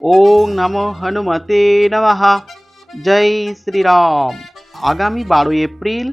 ওং নমো হনুমতে নমঃ। জয় শ্রীরাম। আগামী বারোই এপ্রিল,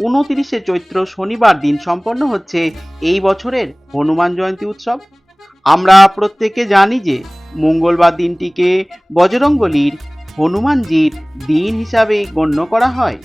উনতিরিশে চৈত্র শনিবার দিন সম্পন্ন হচ্ছে এই বছরের হনুমান জয়ন্তী উৎসব। আমরা প্রত্যেকে জানি যে মঙ্গলবার দিনটিকে বজরংবলীর হনুমানজির দিন হিসাবে গণ্য করা হয়।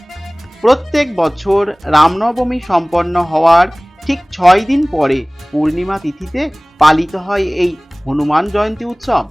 প্রত্যেক বছর রামনবমী সম্পন্ন হওয়ার ঠিক ছয় দিন পরে পূর্ণিমা তিথিতে পালিত হয় এই হনুমান জয়ন্তী উৎসব।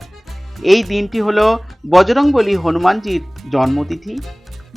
এই দিনটি হলো বজরংবলী হনুমানজির জন্মতিথি।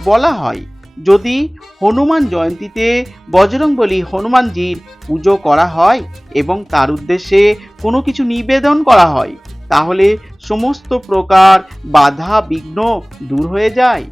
বলা হয়, যদি হনুমান জয়ন্তীতে বজরংবলী হনুমানজির পুজো করা হয় এবং তার উদ্দেশ্যে কোনো কিছু নিবেদন করা হয়, তাহলে সমস্ত প্রকার বাধা বিঘ্ন দূর হয়ে যায়।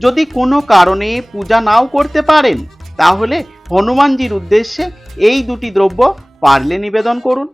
যদি কোনো কারণে পূজা নাও করতে পারেন, তাহলে হনুমানজির উদ্দেশ্যে এই দুটি দ্রব্য পারলে নিবেদন করুন।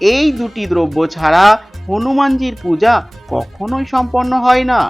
এই দুটি দ্রব্য ছাড়া হনুমানজির পূজা কখনোই সম্পন্ন হয় না।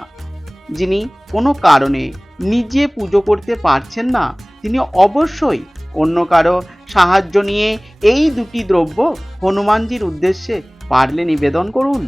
যিনি কোনো কারণে নিজে পুজো করতে পারছেন না, তিনি অবশ্যই অন্য কারও সাহায্য নিয়ে এই দুটি দ্রব্য হনুমানজির উদ্দেশ্যে পারলে নিবেদন করুন।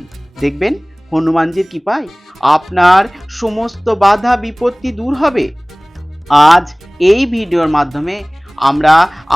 দেখবেন হনুমানজির কৃপায় আপনার সমস্ত বাধা, বিপত্তি দূর হবে। আজ এই ভিডিওর মাধ্যমে আমরা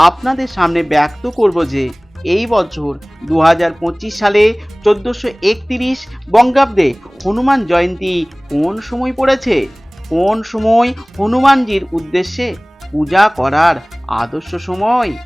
আপনাদের সামনে ব্যক্ত করব যে এই বছর দু হাজার পঁচিশ সালে চোদ্দোশো একতিরিশ বঙ্গাব্দে হনুমান জয়ন্তী কোন সময় পড়েছে? কোন সময় হনুমানজির উদ্দেশ্যে পূজা করার আদর্শ সময়?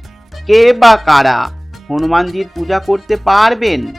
কে বা কারা হনুমানজির পূজা করতে পারবেন?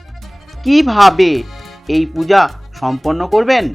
কীভাবে এই পূজা সম্পন্ন করবেন?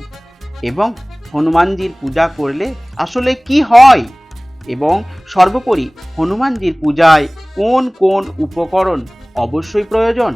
এবং হনুমানজির পূজা করলে আসলে কি হয়? এবং সর্বোপরি হনুমানজির পূজায় কোন কোন উপকরণ অবশ্যই প্রয়োজন?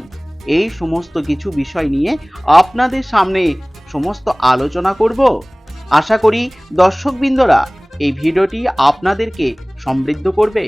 এই সমস্ত কিছু বিষয় নিয়ে আপনাদের সামনে সমস্ত আলোচনা করব। আশা করি দর্শকবৃন্দরা এই ভিডিওটি আপনাদেরকে সমৃদ্ধ করবে।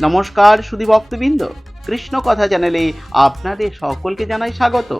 নমস্কার সুধী ভক্তবৃন্দ। কৃষ্ণ কথা চ্যানেলে আপনাদের সকলকে জানাই স্বাগত।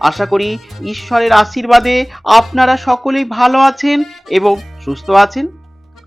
আশা করি ঈশ্বরের আশীর্বাদে আপনারা সকলেই ভালো আছেন এবং সুস্থ আছেন।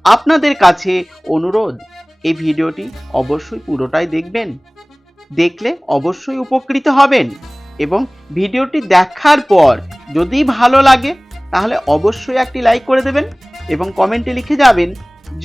আপনাদের কাছে অনুরোধ এই ভিডিওটি অবশ্যই পুরোটাই দেখবেন। দেখলে অবশ্যই উপকৃত হবেন এবং ভিডিওটি দেখার পর যদি ভালো লাগে, তাহলে অবশ্যই একটি লাইক করে দেবেন এবং কমেন্টে লিখে যাবেন,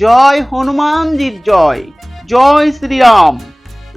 জয় হনুমানজির জয় জয় শ্রীরাম।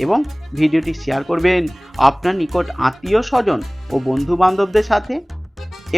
এবং ভিডিওটি শেয়ার করবেন আপনার নিকট আত্মীয় স্বজন ও বন্ধু বান্ধবদের সাথে।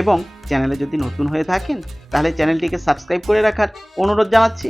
এবং চ্যানেলে যদি নতুন হয়ে থাকেন, তাহলে চ্যানেলটিকে সাবস্ক্রাইব করে রাখার অনুরোধ জানাচ্ছি।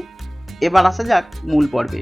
এবার আসা যাক মূল পর্বে।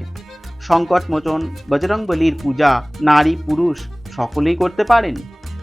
সংকট, মোচন বজরংবলীর পূজা নারী, পুরুষ সকলেই করতে পারেন।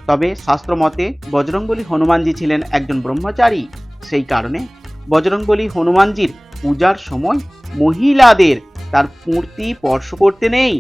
তবে শাস্ত্রমতে বজরংবলী হনুমানজি ছিলেন একজন ব্রহ্মচারী। সেই কারণে বজরংবলী হনুমানজির পূজার সময় মহিলাদের তার মূর্তি স্পর্শ করতে নেই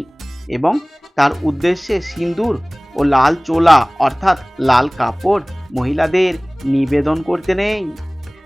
এবং তার উদ্দেশ্যে সিন্দুর ও লাল চোলা অর্থাৎ লাল কাপড় মহিলাদের নিবেদন করতে নেই।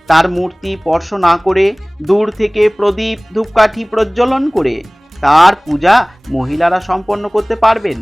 তার মূর্তি স্পর্শ না করে দূর থেকে প্রদীপ ধূপকাঠি প্রজ্বলন করে তার পূজা মহিলারা সম্পন্ন করতে পারবেন।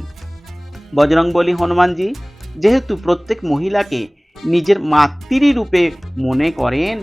বজরংবলী হনুমানজি, যেহেতু প্রত্যেক মহিলাকে নিজের মাতৃ রূপে মনে করেন,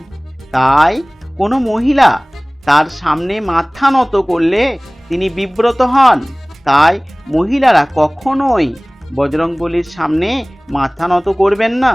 তাই কোনো মহিলা তার সামনে মাথা নত করলে তিনি বিব্রত হন। তাই মহিলারা কখনোই বজরংবলীর সামনে মাথা নত করবেন না।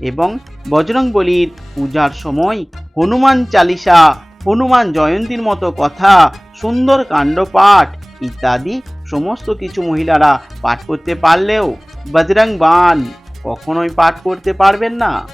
এবং বজরংবলীর পূজার সময় হনুমান চালিসা, হনুমান জয়ন্তীর মতো কথা, সুন্দর কাণ্ড পাঠ ইত্যাদি সমস্ত কিছু মহিলারা পাঠ করতে পারলেও বজরং বান কখনোই পাঠ করতে পারবেন না।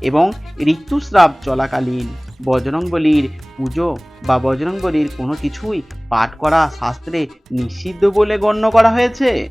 এবং ঋতুস্রাব চলাকালীন বজরংবলীর পুজো বা বজরংবলীর কোনো কিছুই পাঠ করা শাস্ত্রে নিষিদ্ধ বলে গণ্য করা হয়েছে।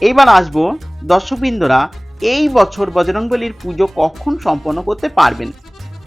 এইবার আসব দর্শকবৃন্দরা এই বছর বজরংবলীর পুজো কখন সম্পন্ন করতে পারবেন?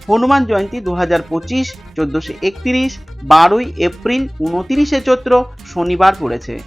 হনুমান জয়ন্তী দু হাজার পঁচিশ, চোদ্দোশো একত্রিশ, বারোই এপ্রিল উনতিরিশে চৈত্র শনিবার পড়েছে।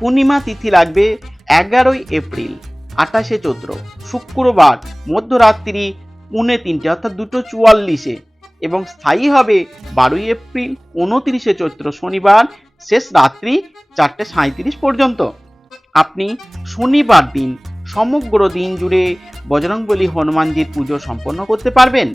পূর্ণিমা তিথি লাগবে এগারোই এপ্রিল, আঠাশে চৈত্র। শুক্রবার মধ্যরাত্রি পুনে তিনটে, অর্থাৎ দুটো চুয়াল্লিশে। এবং স্থায়ী হবে বারোই এপ্রিল উনতিরিশে চৈত্র শনিবার, শেষ রাত্রি চারটে সাঁত্রিশ পর্যন্ত। আপনি শনিবার দিন সমগ্র দিন জুড়ে বজরংবলী হনুমানজির পুজো সম্পন্ন করতে পারবেন।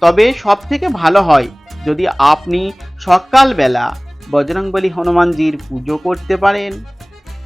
তবে সব থেকে ভালো হয় যদি আপনি সকালবেলা বজরংবলী হনুমানজির পুজো করতে পারেন।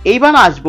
এইবার আসব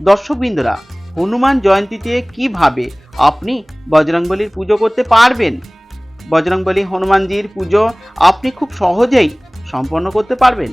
দর্শকবৃন্দরা, হনুমান জয়ন্তীতে কীভাবে আপনি বজরংবলীর পুজো করতে পারবেন? বজরংবলী হনুমানজির পুজো আপনি খুব সহজেই সম্পন্ন করতে পারবেন।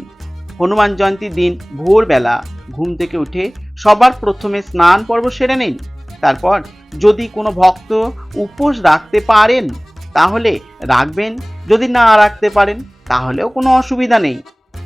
হনুমান জয়ন্তীর দিন ভোরবেলা ঘুম থেকে উঠে সবার প্রথমে স্নান পর্ব সেরে নিন। তারপর যদি কোনো ভক্ত উপোস রাখতে পারেন, তাহলে রাখবেন। যদি না রাখতে পারেন, তাহলেও কোনো অসুবিধা নেই।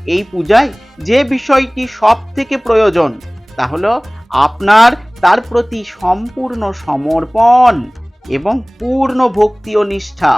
এই পূজায় যে বিষয়টি সব থেকে প্রয়োজন, তা হলো আপনার তার প্রতি সম্পূর্ণ সমর্পণ এবং পূর্ণ ভক্তি ও নিষ্ঠা।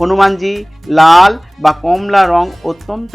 হনুমানজি লাল বা কমলা রং অত্যন্ত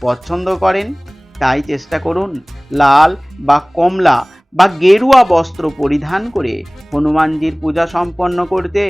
পছন্দ করেন। তাই চেষ্টা করুন লাল বা কমলা বা গেরুয়া বস্ত্র পরিধান করে হনুমানজির পূজা সম্পন্ন করতে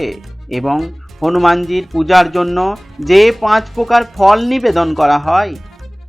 এবং হনুমানজির পূজার জন্য যে পাঁচ প্রকার ফল নিবেদন করা হয়,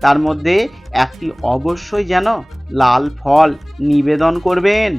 তার মধ্যে একটি অবশ্যই যেন লাল ফল নিবেদন করবেন।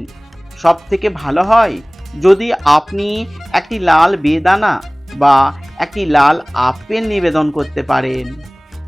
সব থেকে ভালো হয়, যদি আপনি একটি লাল বেদানা বা একটি লাল আপেল নিবেদন করতে পারেন।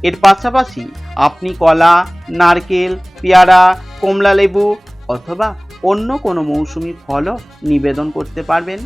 এর পাশাপাশি আপনি কলা, নারকেল, পেয়ারা, কমলা লেবু অথবা অন্য কোনো মৌসুমি ফলও নিবেদন করতে পারবেন।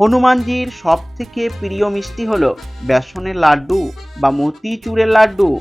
হনুমানজির সব থেকে প্রিয় মিষ্টি হলো বেসনের লাড্ডু বা মতিচুরের লাড্ডু।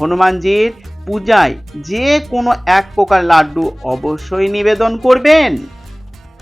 হনুমানজির পূজায় যে কোনো এক প্রকার লাড্ডু অবশ্যই নিবেদন করবেন।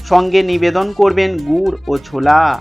সঙ্গে নিবেদন করবেন গুড় ও ছোলা।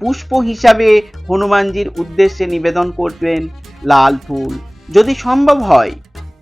পুষ্প হিসাবে হনুমানজির উদ্দেশ্যে নিবেদন করবেন লাল ফুল। যদি সম্ভব হয়,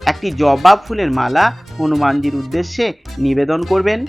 একটি জবা ফুলের মালা হনুমানজির উদ্দেশ্যে নিবেদন করবেন।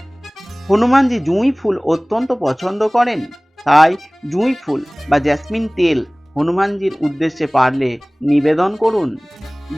হনুমানজি জুঁই ফুল অত্যন্ত পছন্দ করেন। তাই জুঁই ফুল বা জ্যাসমিন তেল হনুমানজির উদ্দেশ্যে পারলে নিবেদন করুন।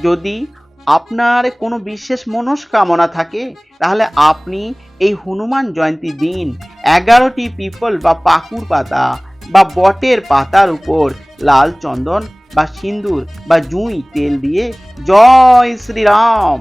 যদি আপনার কোনো বিশেষ মনস্কামনা থাকে, তাহলে আপনি এই হনুমান জয়ন্তী দিন এগারোটি পিপল বা পাকুর পাতা বা বটের পাতার উপর লাল চন্দন বা সিন্দুর বা জুঁই তেল দিয়ে জয় শ্রীরাম।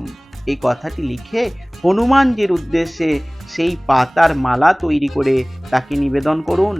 এই কথাটি লিখে হনুমানজির উদ্দেশ্যে সেই পাতার মালা তৈরি করে তাকে নিবেদন করুন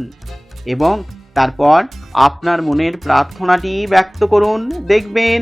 এবং তারপর আপনার মনের প্রার্থনাটি ব্যক্ত করুন। দেখবেন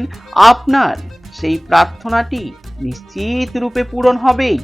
আপনার সেই প্রার্থনাটি নিশ্চিত রূপে পূরণ হবেই।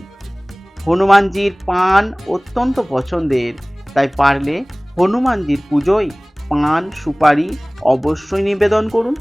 হনুমানজির পান অত্যন্ত পছন্দের, তাই পারলে হনুমানজির পুজোয় পান সুপারি অবশ্যই নিবেদন করুন।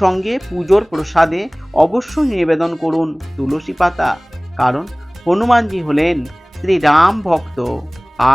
সঙ্গে পুজোর প্রসাদে অবশ্যই নিবেদন করুন তুলসী পাতা, কারণ হনুমানজি হলেন শ্রীরাম ভক্ত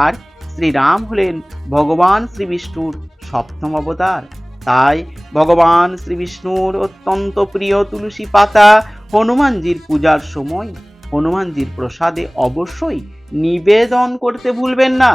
আর শ্রীরাম হলেন ভগবান শ্রী বিষ্ণুর সপ্তম অবতার। তাই ভগবান শ্রী বিষ্ণুর অত্যন্ত প্রিয় তুলসী পাতা হনুমানজির পূজার সময় হনুমানজির প্রসাদে অবশ্যই নিবেদন করতে ভুলবেন না।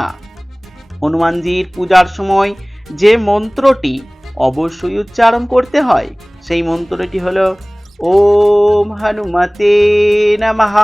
হনুমানজির পূজার সময় যে মন্ত্রটি অবশ্যই উচ্চারণ করতে হয়। সেই মন্ত্রটি হলো, ওম হনুমতে নমঃ।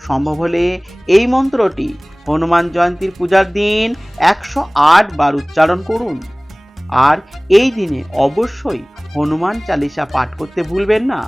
সম্ভব হলে এই মন্ত্রটি হনুমান জয়ন্তীর পূজার দিন একশো আট বার উচ্চারণ করুন। আর এই দিনে অবশ্যই হনুমান চালিসা পাঠ করতে ভুলবেন না।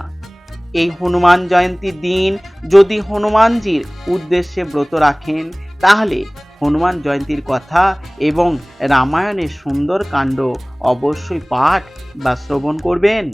এই হনুমান জয়ন্তীর দিন যদি হনুমানজির উদ্দেশ্যে ব্রত রাখেন, তাহলে হনুমান জয়ন্তীর কথা এবং রামায়ণের সুন্দর কাণ্ড অবশ্যই পাঠ বা শ্রবণ করবেন।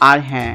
আর হ্যাঁ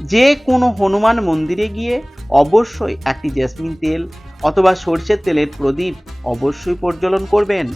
যে কোনো হনুমান মন্দিরে গিয়ে অবশ্যই একটি জেসমিন তেল অথবা সর্ষের তেলের প্রদীপ অবশ্যই প্রজ্বলন করবেন।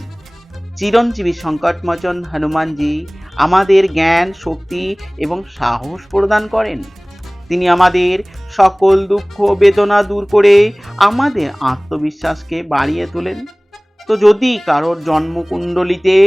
চিরঞ্জীবী সংকটমোচন হনুমানজি আমাদের জ্ঞান, শক্তি এবং সাহস প্রদান করেন। তিনি আমাদের সকল দুঃখ, বেদনা দূর করে আমাদের আত্মবিশ্বাসকে বাড়িয়ে তোলেন। তো যদি কারোর জন্মকুণ্ডলিতে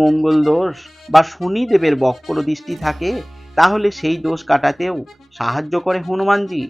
মঙ্গল দোষ বা শনিদেবের বক্র দৃষ্টি থাকে, তাহলে সেই দোষ কাটাতেও সাহায্য করে হনুমানজি।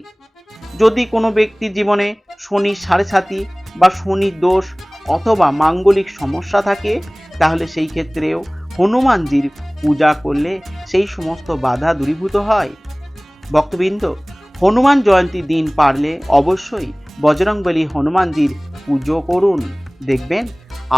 যদি কোনো ব্যক্তির জীবনে শনির সাড়ে সাতি বা শনির দোষ অথবা মাঙ্গলিক সমস্যা থাকে, তাহলে সেই ক্ষেত্রেও হনুমানজির পূজা করলে সেই সমস্ত বাধা দূরীভূত হয়। ভক্তবৃন্দ, হনুমান জয়ন্তী দিন পারলে অবশ্যই বজরংবলী হনুমানজির পুজো করুন। দেখবেন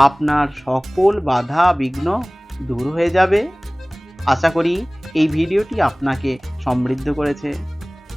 আপনার সকল বাধা বিঘ্ন দূর হয়ে যাবে। আশা করি এই ভিডিওটি আপনাকে সমৃদ্ধ করেছে।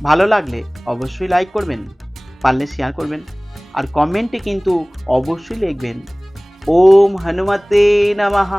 ভালো লাগলে অবশ্যই লাইক করবেন, পারলে শেয়ার করবেন, আর কমেন্টে কিন্তু অবশ্যই লিখবেন, ওম হনুমতে নমঃ,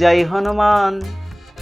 জয় হনুমান,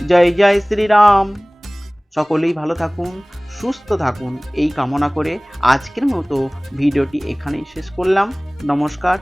জয় জয় শ্রীরাম। সকলেই ভালো থাকুন, সুস্থ থাকুন, এই কামনা করে আজকের মতো ভিডিওটি এখানেই শেষ করলাম। নমস্কার।